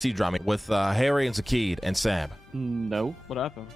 See drama with uh, Harry and Zakid and Sam. No. What happened?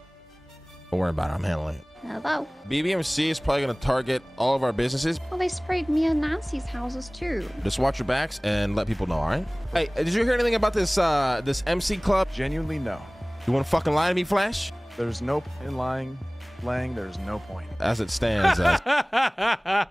Don't worry about it. I'm handling it. Hello. BBMC is probably going to target all of our businesses. Well, they sprayed me and Nancy's houses too. Just watch your backs and let people know, all right? Hey, did you hear anything about this uh this MC club? Genuinely, no. You want to fucking lie to me, Flash? There's no point in lying. Lang, there's no point. As it stands, uh,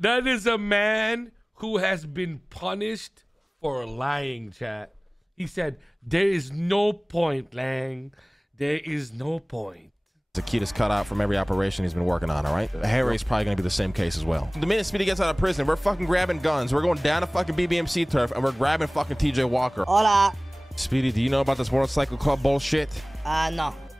that is a man who has been punished for lying, chat. He said, There is no point, Lang. There is no point. Zakid is cut out from every operation he's been working on, all right? Harry's probably going to be the same case as well. The minute Speedy gets out of prison, we're fucking grabbing guns. We're going down to fucking BBMC turf and we're grabbing fucking TJ Walker. Hola. Speedy, do you know about this motorcycle club bullshit? Uh, no.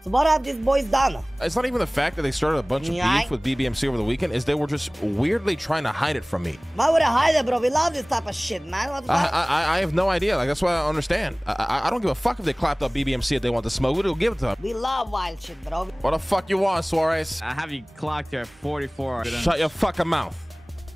So what have these boys done? It's not even the fact that they started a bunch of Yeah. beef with BBMC over the weekend, is they were just weirdly trying to hide it from me. Why would I hide it, bro? We love this type of shit, man. What the I. I, I have no idea. Like that's what I don't understand. I, I, I don't give a fuck if they clapped up BBMC if they want to smoke. We'll give it to them. we love wild shit, bro. What the fuck you want, Suarez? I have you clocked here at 44. Shut your fucking mouth.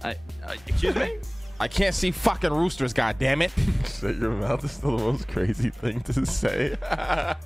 I, uh, excuse me? I can't see fucking roosters, God damn it! Shut your mouth is still the most crazy thing to say.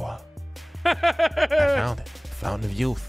Whoa. I found it. Fountain of youth.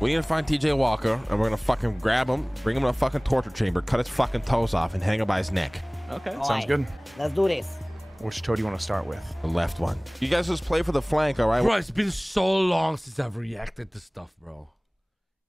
We need to find TJ Walker, and we're gonna fucking grab him, bring him to a fucking torture chamber, cut his fucking toes off, and hang him by his neck. Okay. Sounds Alright, good. Let's do this. Which toe do you want to start with? The left one. You guys just play for the flank, all right? Bro, it's been so long since I've reacted to stuff, bro.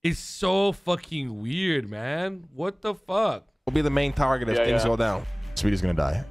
It's so fucking weird, man. What the fuck? We'll be the main target if Yeah, things yeah. go down. Speedy's gonna die.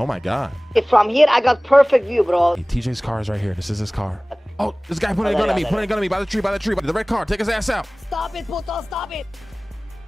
Oh my god. If From here, I got perfect view, bro. Hey, TJ's car is right here. This is his car. Oh, this guy putting a gun at me, putting a gun at me by the tree, by the tree, by the red car. Take his ass out. Stop it, puto, stop it.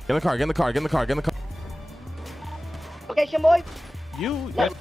Get in the car, get in the car, get in the car, get in the car. Okay, boy. You. Let's-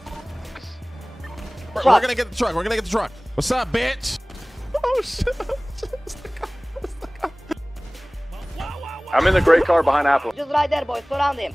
We're, we're gonna get the truck. We're gonna get the truck. What's up, bitch? Oh shit. I'm in the gray car behind Apple. Just right there, boys. Surround him.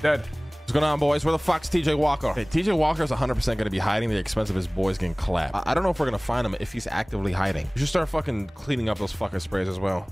Dead. What's going on, boys? Where the fuck's TJ Walker? Okay, TJ Walker is 100% going to be hiding at the expense of his boys getting clapped. I, I don't know if we're going to find him if he's actively hiding. You should start fucking cleaning up those fucking sprays as well.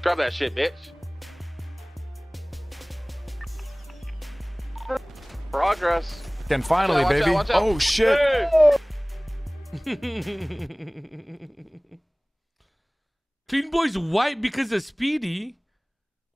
Grab that shit, bitch. Progress. Then finally, Watch out, baby. watch out. Oh shit. Clean Boy's white because of Speedy.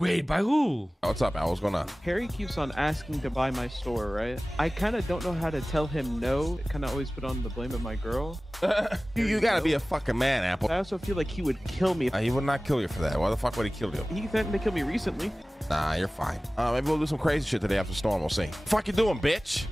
Wait, by who? What's up, Al? What's going on? Harry keeps on asking to buy my store, right? I kind of don't know how to tell him no. Kind of always put on the blame of my girl. You, you got to be a fucking man, Apple. I also feel like he would kill me. Uh, he would not kill you for that. Why the fuck would he kill you? He threatened to kill me recently. Nah, you're fine. Uh, maybe we'll do some crazy shit today after storm. We'll see. Fuck you doing, bitch?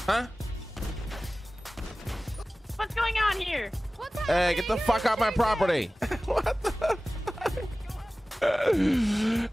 Huh? What's going on here? Hey, get the fuck out my property. Good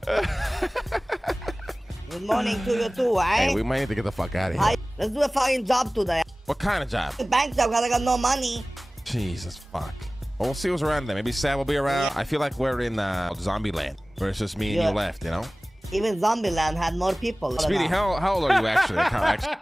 morning to you too, Hey, eh? we might need to get the fuck out of here. Hi. Let's do a fucking job today. What kind of job? Bank job, cause I got no money. Jesus fuck. Well, we'll see what's around there. Maybe Sam will be around. I feel like we're in uh, zombie land, where it's just me and Yeah. you left, you know? Even Zombieland had more people. Speedy, how, how old are you actually? How- actually?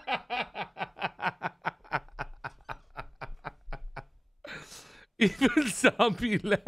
Even Zombieland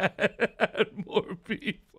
had more people.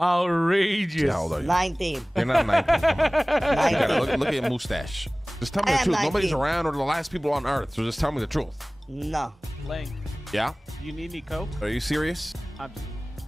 Outrageous. How old are you? 19. You're not 19. Come on. You 19. gotta look, look at your mustache. Just tell me I the am truth. Nobody's around or the last people on Earth, so just tell me the truth. No. Lang, Yeah? you need any coke? Are you serious? I'm.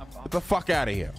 I'm Get the fuck out of here.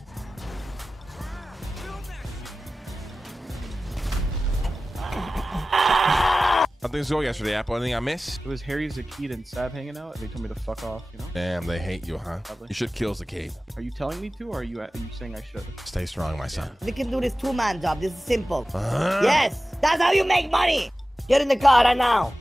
How things go yesterday, Apple? Anything I missed? It was Harry, Zakid, and Sab hanging out. They told me to fuck off. You know? Damn, they hate you, huh? Probably. You should kill Zakid. Are you telling me to, or are you are you saying I should? Stay strong, my son. We can do this two-man job. This is simple. Uh-huh. Yes, that's how you make money. Get in the car right now.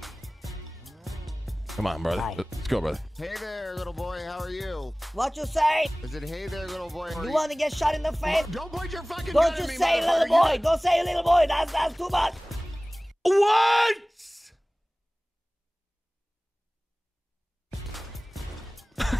Come on, brother. Bye. Let's go, brother. Hey there, little boy. How are you? What you say? Is it hey there, little boy? You want to get shot in the face? Don't point your fucking Don't gun you at me, say little motherfucker. boy. Don't say little boy. That's that's too much. What?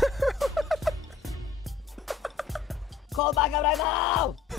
Call back up right now.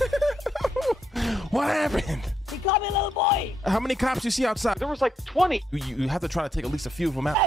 What happened? He called me little boy. How many cops you see outside? There was like 20. You, you, you have to try to take at least a few of them out.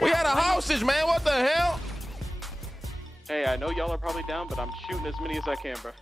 We had a hostage, man. What the hell? Hey, I know y'all are probably down, but I'm shooting as many as I can, bro.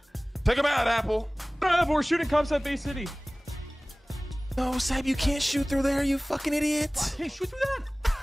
Take him out, Apple. Uh, we're shooting cops at Bay City. No, Sab, you can't shoot through there, you fucking idiot. Hey, shoot through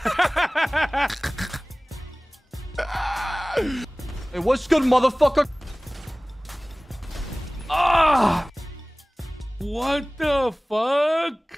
that. Hey, what's good, motherfucker? Ah! What the fuck?